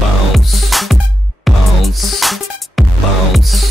bounce, bounce, bounce,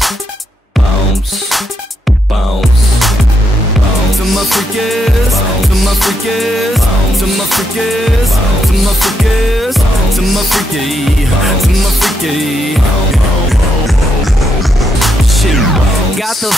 bounce, bounce. To my freakies, to my freakies, to my freakies, to my.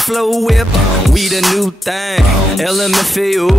Flow whip. We the new thing. LMFAO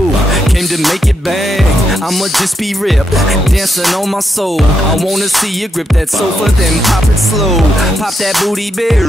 came to make it bang. I'ma just be ripped, dancing on my soul. I wanna see you grip that sofa, then pop it slow. Pop that booty big,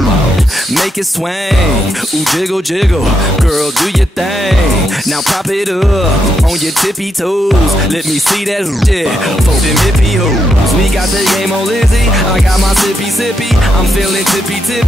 make it swing. Ooh, jiggle, jiggle, girl, do your thing. Now pop it up on your tippy toes. Let me see that shit for them hippie hoes. We got the game on Lizzie. I got my sippy sippy. I'm feeling tippy tippy.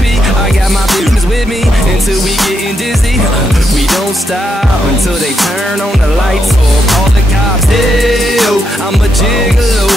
Stop until they turn on the lights or call the cops. Hey, yo, I'm a gigolo.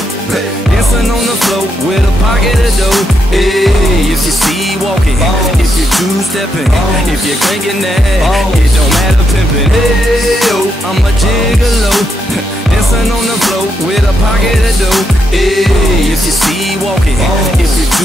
Dancing on the floor with a pocket of dough. Hey, if you C-walking, if you're two stepping, if you're cranking that, it don't matter pimping. Hey, yo, I'm a gigolo. Dancing on the floor with a pocket of dough. Hey, if you C-walking,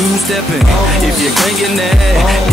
if you're two stepping, if you're cranking that,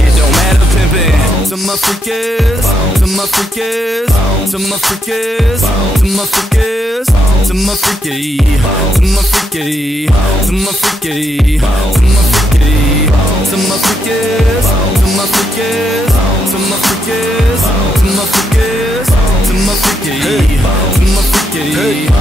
it don't matter pimping. To my freakers, to my freakers, to my freakers, to my freakers, to my freaky, to my freaky, to my freaky, to my freaky, to my freakers, to my freakers, to my freakers, to my freakers, to my freaky, to my freaky.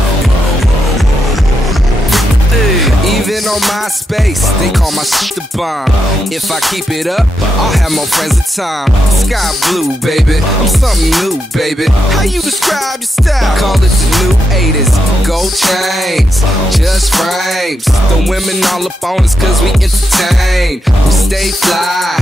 Even on MySpace, they call my shit the bomb. If I keep it up, I'll have more friends at time. Sky Blu, baby. I'm something new, baby. How you describe your style? Call it the new 80s. Gold chains, just frames. The women all up on us cause we entertain. We stay fly,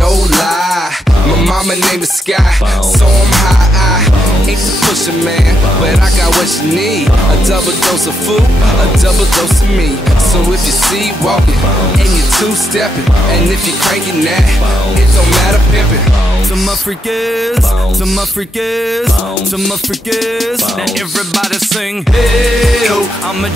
no lie. My mama name is Sky, so I'm high. I ain't the pusher man, but I got what you need. A double dose of food, a double dose of me. So if you see walking and you two stepping, and if you cranking that, it don't matter pimping. To my freakers, to my freakers, to my freakers. Now everybody sing, hey yo, I'm a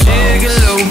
gigolo,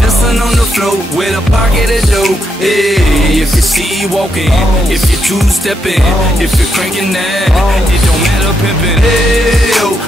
dancing on the floor with a pocket of dough. Hey, if you C-walking, if you two stepping, if you're cranking that, it don't matter pimping. Hey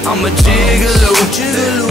I'm a gigolo,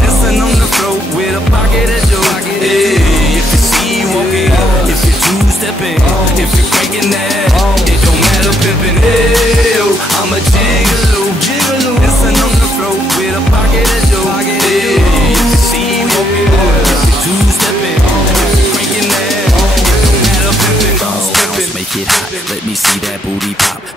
dancing on the floor with a pocket of dough. Hey, if you see you walking, if you're two stepping, if you're cranking that, it don't matter pimping. Hey I'm a gigolo,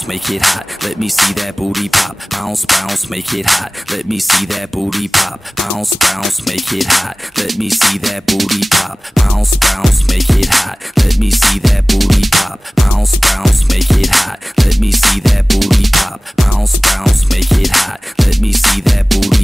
Bounce, make it hot. Let me see that booty pop. Bounce, bounce, make it hot. Let me see that booty pop. Bounce, bounce, make it hot. Let me see that booty pop. Bounce, bounce, make it hot. Let me see that booty pop. Bounce, bounce, make it hot. Let me see that booty pop. Bounce, bounce, make it hot. Let me see that booty